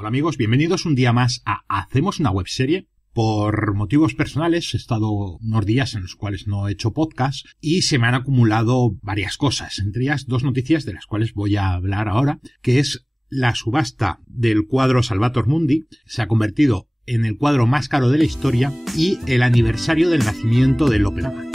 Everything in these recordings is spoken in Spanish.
Hola amigos, bienvenidos un día más a Hacemos una webserie. Por motivos personales he estado unos días en los cuales no he hecho podcast y se me han acumulado varias cosas, entre ellas dos noticias de las cuales voy a hablar ahora, que es la subasta del cuadro Salvator Mundi, se ha convertido en el cuadro más caro de la historia y el aniversario del nacimiento del Opera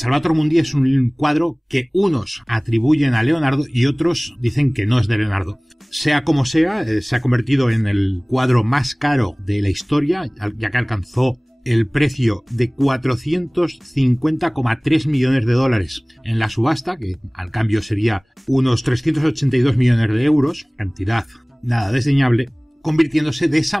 Salvator Mundi es un cuadro que unos atribuyen a Leonardo y otros dicen que no es de Leonardo. Sea como sea, eh, se ha convertido en el cuadro más caro de la historia, ya que alcanzó el precio de 450,3 millones de dólares en la subasta, que al cambio sería unos 382 millones de euros, cantidad nada desdeñable, convirtiéndose de esa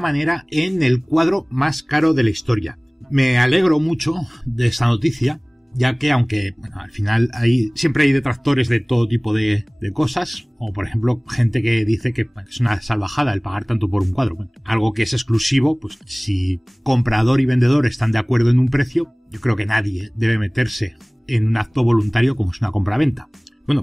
manera en el cuadro más caro de la historia. Me alegro mucho de esta noticia, ya que aunque bueno, al final siempre hay detractores de todo tipo de, cosas, como por ejemplo gente que dice que es una salvajada el pagar tanto por un cuadro. algo que es exclusivo, pues si comprador y vendedor están de acuerdo en un precio, yo creo que nadie debe meterse en un acto voluntario como es una compra-venta. Bueno,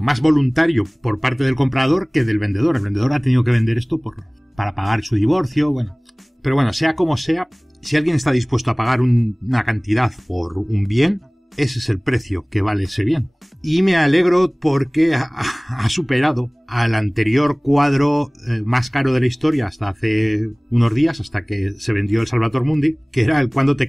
más voluntario por parte del comprador que del vendedor. El vendedor ha tenido que vender esto por, para pagar su divorcio, bueno. Pero bueno, sea como sea, si alguien está dispuesto a pagar una cantidad por un bien, ese es el precio que vale ese bien. Y me alegro porque ha, superado al anterior cuadro eh, más caro de la historia hasta hace unos días, hasta que se vendió el Salvator Mundi, que era el Cuando te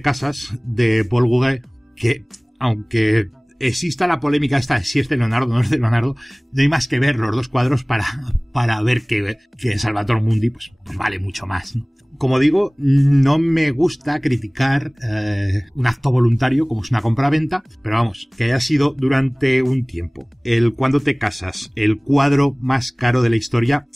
casas de Paul Gauguin, que aunque exista la polémica esta si es de Leonardo o no es de Leonardo, no hay más que ver los dos cuadros para, para ver que, que Salvator Mundi pues, pues vale mucho más. como digo, no me gusta criticar eh, un acto voluntario como es una compra-venta, pero vamos, que haya sido durante un tiempo el cuando te casas, el cuadro más caro de la historia,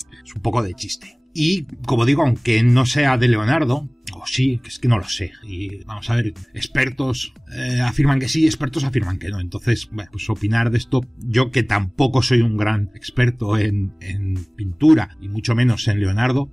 es un poco de chiste. Y como digo, aunque no sea de Leonardo, o sí, que es que no lo sé. Y vamos a ver, expertos eh, afirman que sí, expertos afirman que no. Entonces, bueno, pues opinar de esto, yo que tampoco soy un gran experto en, en pintura y mucho menos en Leonardo,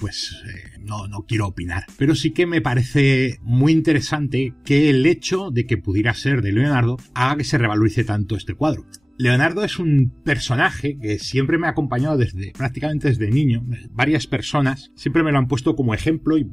pues eh, no, no quiero opinar. Pero sí que me parece muy interesante que el hecho de que pudiera ser de Leonardo haga que se revalorice tanto este cuadro. Leonardo es un personaje que siempre me ha acompañado desde prácticamente desde niño. Varias personas siempre me lo han puesto como ejemplo y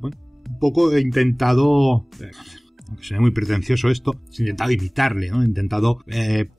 un poco he intentado, eh, aunque sea muy pretencioso esto, he intentado imitarle, ¿no? He intentado eh,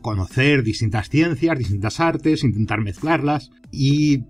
conocer distintas ciencias, distintas artes, intentar mezclarlas y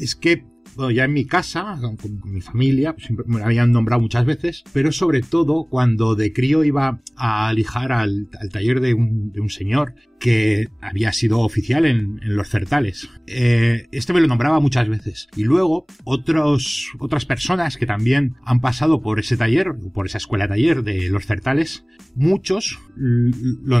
es que ya en mi casa, con, mi familia, pues siempre me habían nombrado muchas veces, pero sobre todo cuando de crío iba a alijar al, taller de un, señor que había sido oficial en, los certales. Eh, este me lo nombraba muchas veces. Y luego otros, otras personas que también han pasado por ese taller, por esa escuela taller de los certales, muchos lo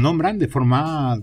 nombran de forma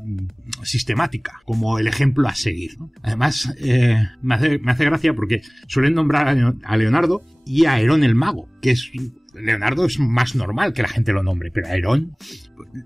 sistemática, como el ejemplo a seguir. Además, eh, me, hace, me hace gracia porque suelen nombrar a Leonardo y a Herón el Mago, que es Leonardo es más normal que la gente lo nombre, pero a Herón,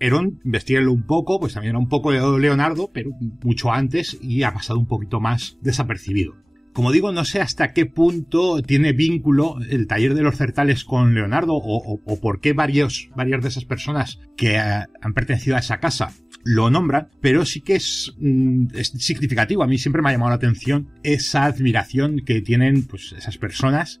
Herón, investigalo un poco, pues también era un poco Leonardo, pero mucho antes y ha pasado un poquito más desapercibido. Como digo, no sé hasta qué punto tiene vínculo el taller de los certales con Leonardo o, por qué varios, varias de esas personas que eh, han pertenecido a esa casa lo nombran, pero sí que es, mm, es, significativo. A mí siempre me ha llamado la atención esa admiración que tienen pues, esas personas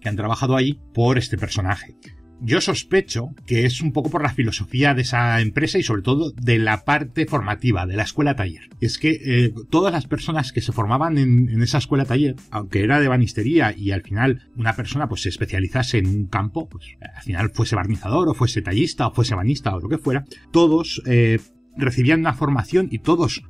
que han trabajado ahí por este personaje. Yo sospecho que es un poco por la filosofía de esa empresa y sobre todo de la parte formativa, de la escuela taller. Es que eh, todas las personas que se formaban en, esa escuela taller, aunque era de banistería y al final una persona pues se especializase en un campo, pues al final fuese barnizador o fuese tallista o fuese banista o lo que fuera, todos eh, recibían una formación y todos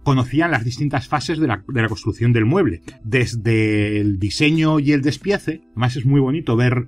conocían las distintas fases de la, construcción del mueble. Desde el diseño y el despiece, además es muy bonito ver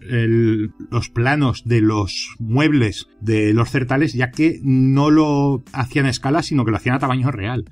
los planos de los muebles de los certales, ya que no lo hacían a escala, sino que lo hacían a tamaño real.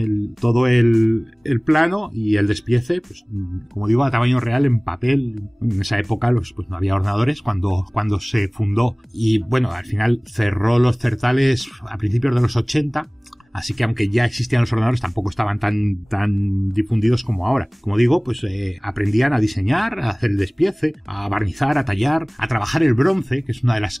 todo el, plano y el despiece, pues, como digo, a tamaño real en papel. En esa época pues, no había ordenadores cuando, cuando se fundó. Y bueno, al final cerró los certales a principios de los 80 Así que aunque ya existían los ordenadores, tampoco estaban tan, tan difundidos como ahora. Como digo, pues eh, aprendían a diseñar, a hacer el despiece, a barnizar, a tallar, a trabajar el bronce, que es una de las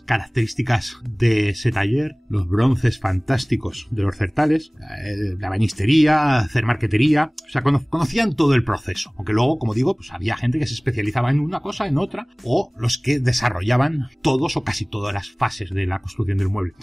características de ese taller, los bronces fantásticos de los certales, eh, la banistería, hacer marquetería, o sea, conocían todo el proceso. Aunque luego, como digo, pues había gente que se especializaba en una cosa, en otra, o los que desarrollaban todos o casi todas las fases de la construcción del mueble.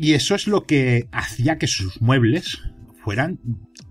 Y eso es lo que hacía que sus muebles fueran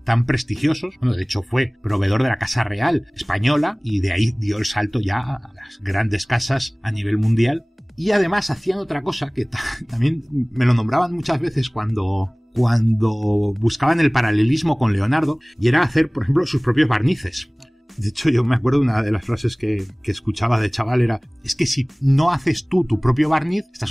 tan prestigiosos. Bueno, de hecho fue proveedor de la Casa Real española y de ahí dio el salto ya a las grandes casas a nivel mundial. Y además hacían otra cosa que también me lo nombraban muchas veces cuando cuando buscaban el paralelismo con Leonardo y era hacer, por ejemplo, sus propios barnices. De hecho, yo me acuerdo una de las frases que, escuchaba de chaval era, es que si no haces tú tu propio barniz, estás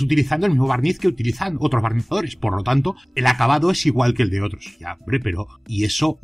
utilizando el mismo barniz que utilizan otros barnizadores. Por lo tanto, el acabado es igual que el de otros. Ya, hombre, pero, ¿y eso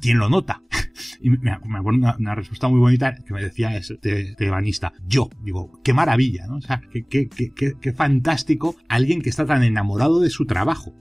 quién lo nota? y me, acuerdo una, respuesta muy bonita que me decía este, este banista. Yo, digo, qué maravilla, ¿no? O sea, qué, qué, qué, qué fantástico alguien que está tan enamorado de su trabajo,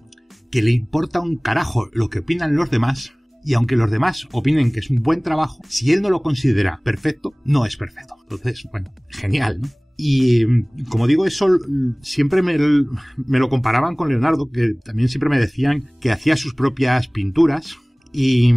que le importa un carajo lo que opinan los demás, y aunque los demás opinen que es un buen trabajo, si él no lo considera perfecto, no es perfecto. Entonces, bueno, genial. Y como digo, eso siempre me, lo comparaban con Leonardo, que también siempre me decían que hacía sus propias pinturas. Y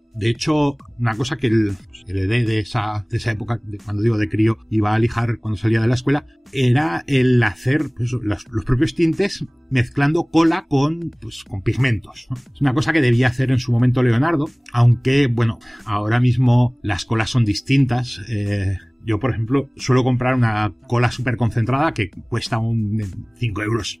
de hecho, una cosa que el, de esa, de esa época, de cuando digo de crío, iba a lijar cuando salía de la escuela, era el hacer pues, los, propios tintes mezclando cola con, pues, con pigmentos. Es una cosa que debía hacer en su momento Leonardo, aunque, bueno, ahora mismo las colas son distintas. Eh, yo, por ejemplo, suelo comprar una cola súper concentrada que cuesta un 5 euros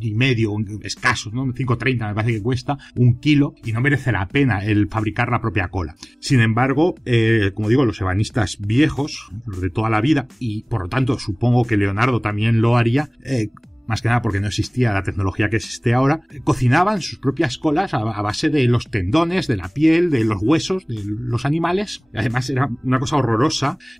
y medio, escasos, ¿no? 5,30 me parece que cuesta, un kilo, y no merece la pena el fabricar la propia cola. Sin embargo, eh, como digo, los ebanistas viejos, los de toda la vida, y por lo tanto supongo que Leonardo también lo haría, eh, más que nada porque no existía la tecnología que existe ahora, cocinaban sus propias colas a, base de los tendones, de la piel, de los huesos de los animales. Además era una cosa horrorosa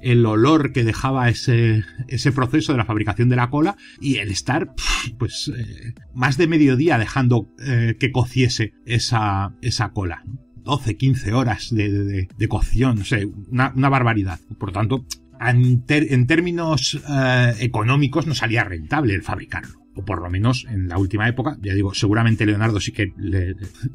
el olor que dejaba ese, ese proceso de la fabricación de la cola y el estar pues eh, más de mediodía dejando eh, que cociese esa, esa cola. 12, 15 horas de, cocción, no sé, una, barbaridad. Por tanto, en, términos eh, económicos no salía rentable el fabricarlo. O por lo menos en la última época, ya digo, seguramente Leonardo sí que le,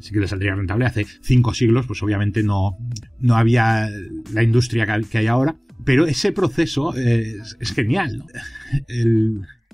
sí que le saldría rentable. Hace cinco siglos, pues obviamente no, no había la industria que hay ahora. Pero ese proceso es, genial.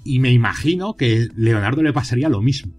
y me imagino que Leonardo le pasaría lo mismo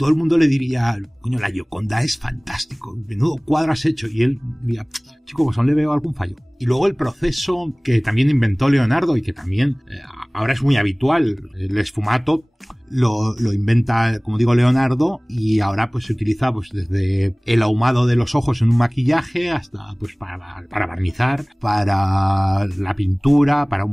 todo el mundo le diría, coño, la Gioconda es fantástico, menudo cuadro has hecho. Y él diría, chico, pues aún le veo algún fallo. Y luego el proceso que también inventó Leonardo y que también eh, ahora es muy habitual, el esfumato lo, inventa, como digo, Leonardo y ahora pues se utiliza pues desde el ahumado de los ojos en un maquillaje hasta pues para, para barnizar, para la pintura, para un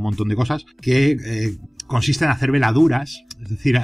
montón de cosas que eh, consiste en hacer veladuras, es decir,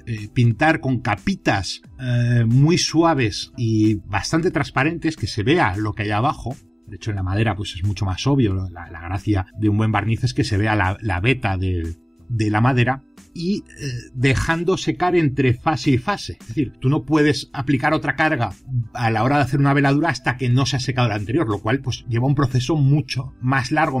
eh, pintar con capitas eh, muy suaves y bastante transparentes que se vea lo que hay abajo. De hecho, en la madera pues es mucho más obvio. La, gracia de un buen barniz es que se vea la, la veta de, la madera y eh, dejando secar entre fase y fase. Es decir, tú no puedes aplicar otra carga a la hora de hacer una veladura hasta que no se ha secado la anterior, lo cual pues lleva un proceso mucho más largo,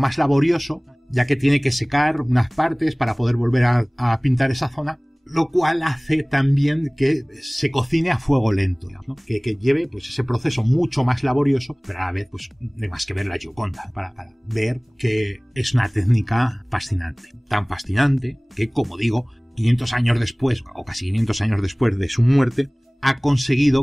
más laborioso ya que tiene que secar unas partes para poder volver a, pintar esa zona lo cual hace también que se cocine a fuego lento, que, lleve pues ese proceso mucho más laborioso, pero a la vez pues no más que ver la Gioconda para, para, ver que es una técnica fascinante, tan fascinante que como digo, 500 años después o casi 500 años después de su muerte, ha conseguido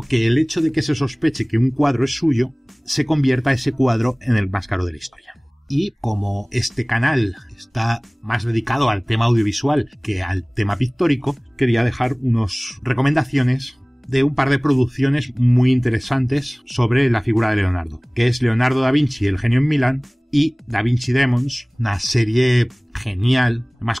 que el hecho de que se sospeche que un cuadro es suyo se convierta ese cuadro en el más caro de la historia. Y como este canal está más dedicado al tema audiovisual que al tema pictórico, quería dejar unas recomendaciones de un par de producciones muy interesantes sobre la figura de Leonardo, que es Leonardo da Vinci, el genio en Milán, y Da Vinci Demons, una serie genial, más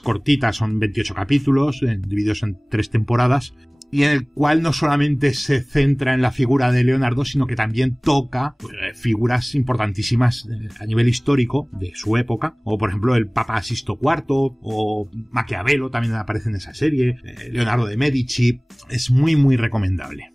cortita, son 28 capítulos, divididos en tres temporadas, y en el cual no solamente se centra en la figura de Leonardo, sino que también toca pues, figuras importantísimas eh, a nivel histórico de su época, o por ejemplo el Papa Sisto IV, o Maquiavelo también aparece en esa serie, eh, Leonardo de Medici, es muy muy recomendable.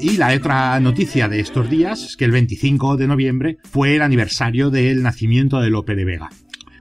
Y la otra noticia de estos días es que el 25 de noviembre fue el aniversario del nacimiento de Lope de Vega.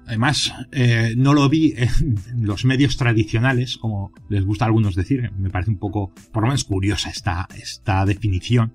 Además, eh, no lo vi en los medios tradicionales, como les gusta a algunos decir. Me parece un poco, por lo menos curiosa esta, esta definición,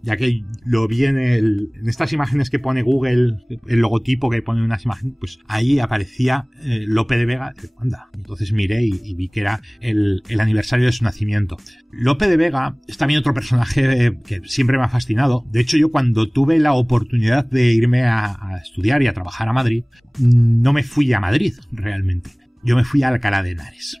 ya que lo vi en, estas imágenes que pone Google, el logotipo que pone unas imágenes, pues ahí aparecía eh, Lope de Vega. Anda, entonces miré y, vi que era el, el, aniversario de su nacimiento. Lope de Vega es también otro personaje que siempre me ha fascinado. De hecho, yo cuando tuve la oportunidad de irme a, a estudiar y a trabajar a Madrid, no me fui a Madrid realmente. Yo me fui a Alcalá de Henares.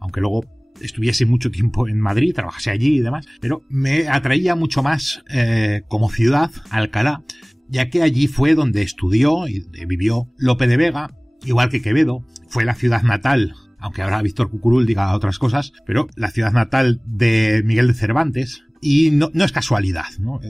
Aunque luego estuviese mucho tiempo en Madrid, trabajase allí y demás, pero me atraía mucho más eh, como ciudad Alcalá, ya que allí fue donde estudió y vivió Lope de Vega, igual que Quevedo, fue la ciudad natal, aunque ahora Víctor Cucurul diga otras cosas, pero la ciudad natal de Miguel de Cervantes, y no, no es casualidad, ¿no?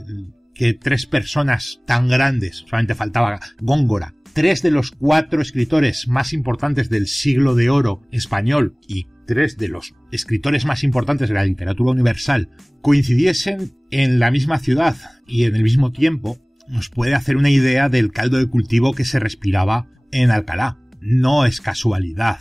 que tres personas tan grandes, solamente faltaba Góngora, tres de los cuatro escritores más importantes del siglo de oro español y tres de los escritores más importantes de la literatura universal coincidiesen en la misma ciudad y en el mismo tiempo, nos puede hacer una idea del caldo de cultivo que se respiraba en Alcalá. No es casualidad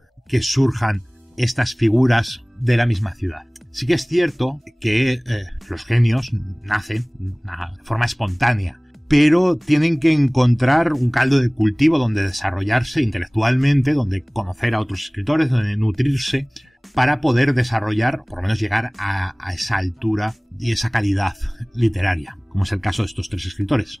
que surjan estas figuras de la misma ciudad. Sí que es cierto que eh, los genios nacen de forma espontánea pero tienen que encontrar un caldo de cultivo donde desarrollarse intelectualmente, donde conocer a otros escritores, donde nutrirse, para poder desarrollar, por lo menos llegar a, esa altura y esa calidad literaria, como es el caso de estos tres escritores.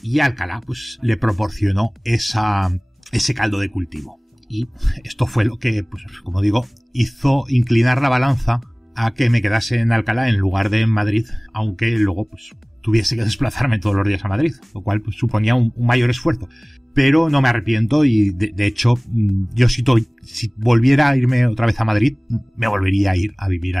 Y Alcalá, pues, le proporcionó ese caldo de cultivo. Y esto fue lo que, pues, como digo, hizo inclinar la balanza a que me quedase en Alcalá en lugar de en Madrid, aunque luego, pues, tuviese que desplazarme todos los días a Madrid, lo cual pues, suponía un, mayor esfuerzo. Pero no me arrepiento y de, hecho mm, yo si, si volviera a irme otra vez a Madrid, me volvería a ir a vivir a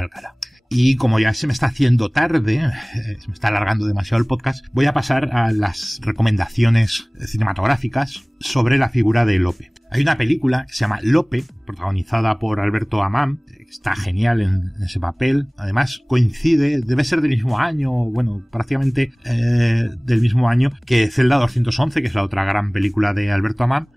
Alcalá. Y como ya se me está haciendo tarde, eh, se me está alargando demasiado el podcast, voy a pasar a las recomendaciones cinematográficas sobre la figura de Lope. Hay una película que se llama Lope, protagonizada por Alberto Amán, está genial en, ese papel. Además, coincide, debe ser del mismo año, bueno, prácticamente eh, del mismo año que Zelda 211, que es la otra gran película de Alberto Amán.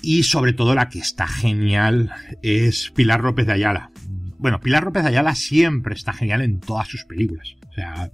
Y sobre todo la que está genial es Pilar López de Ayala. Bueno, Pilar López Ayala siempre está genial en todas sus películas sea,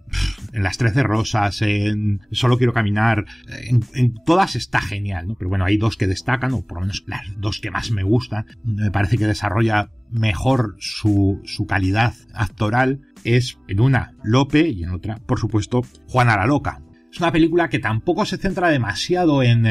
en las Trece Rosas, en Solo Quiero Caminar, en, todas está genial, ¿no? Pero bueno, hay dos que destacan, o por lo menos las dos que más me gustan. Me parece que desarrolla mejor su, su calidad actoral. Es en una Lope y en otra, por supuesto, Juana la Loca. Es una película que tampoco se centra demasiado en,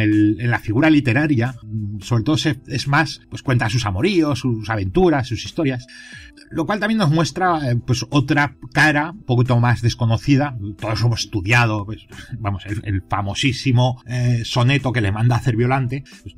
la figura literaria, sobre todo es más, pues cuenta sus amoríos, sus aventuras, sus historias, lo cual también nos muestra pues pues otra cara, un poquito más desconocida, todos hemos estudiado, pues, vamos, el, famosísimo eh, soneto que le manda a hacer Violante, pues,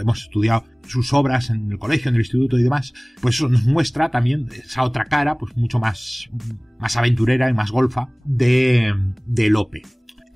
hemos estudiado sus obras en el colegio, en el instituto y demás, pues eso nos muestra también esa otra cara, pues mucho más, más aventurera y más golfa de, de Lope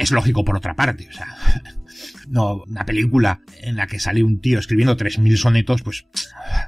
es lógico por otra parte, o sea, no, una película en la que sale un tío escribiendo 3.000 sonetos, pues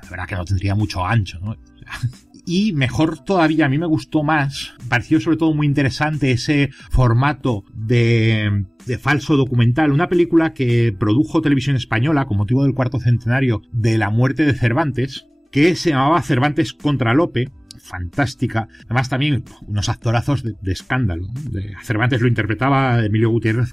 la verdad que no tendría mucho ancho, ¿no? y mejor todavía, a mí me gustó más, pareció sobre todo muy interesante ese formato de, de falso documental, una película que produjo Televisión Española con motivo del cuarto centenario de la muerte de Cervantes, que se llamaba Cervantes contra Lope, fantástica. Además, también unos actorazos de, escándalo. De Cervantes lo interpretaba Emilio Gutiérrez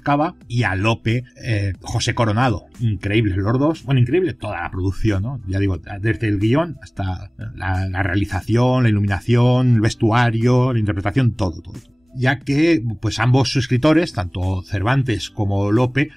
Cava y a Lope eh, José Coronado. Increíbles los dos. Bueno, increíble toda la producción, ¿no? Ya digo, desde el guion hasta la, realización, la iluminación, el vestuario, la interpretación, todo, todo ya que pues ambos escritores, tanto Cervantes como Lope,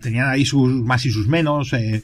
tenían ahí sus más y sus menos, eh,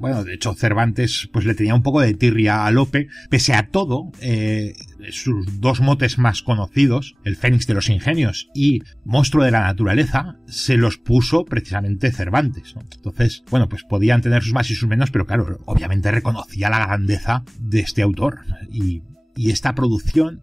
bueno, de hecho Cervantes pues le tenía un poco de tirria a Lope, pese a todo, eh, sus dos motes más conocidos, el Fénix de los Ingenios y Monstruo de la Naturaleza, se los puso precisamente Cervantes. Entonces, bueno, pues podían tener sus más y sus menos, pero claro, obviamente reconocía la grandeza de este autor y y esta producción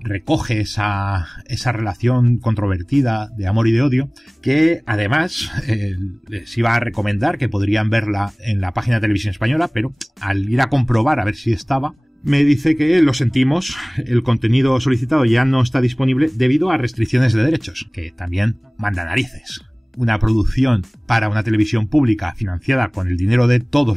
recoge esa, esa relación controvertida de amor y de odio, que además eh, les iba a recomendar que podrían verla en la página de televisión española, pero al ir a comprobar a ver si estaba, me dice que lo sentimos, el contenido solicitado ya no está disponible debido a restricciones de derechos, que también manda narices. Una producción para una televisión pública financiada con el dinero de todos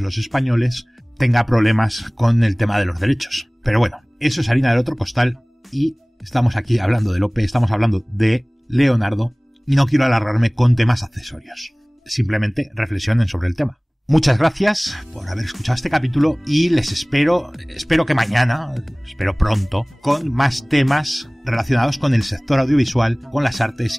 los españoles tenga problemas con el tema de los derechos. Pero bueno, eso es harina del otro costal y estamos aquí hablando de Lope, estamos hablando de Leonardo y no quiero alargarme con temas accesorios. Simplemente reflexionen sobre el tema. Muchas gracias por haber escuchado este capítulo y les espero, espero que mañana, espero pronto, con más temas relacionados con el sector audiovisual, con las artes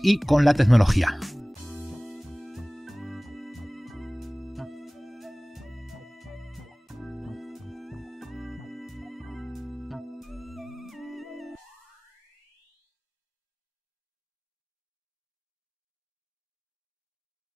y con la tecnología.